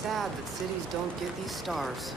sad that cities don't get these stars.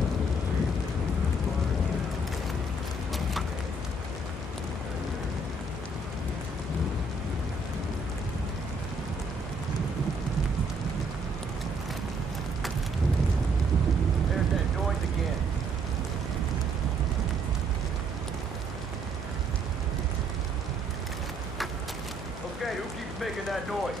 That noise?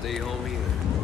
Stay home either.